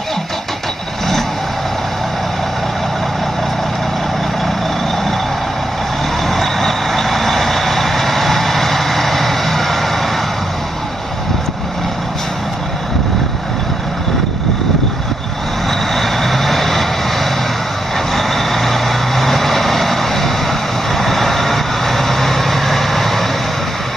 Oh,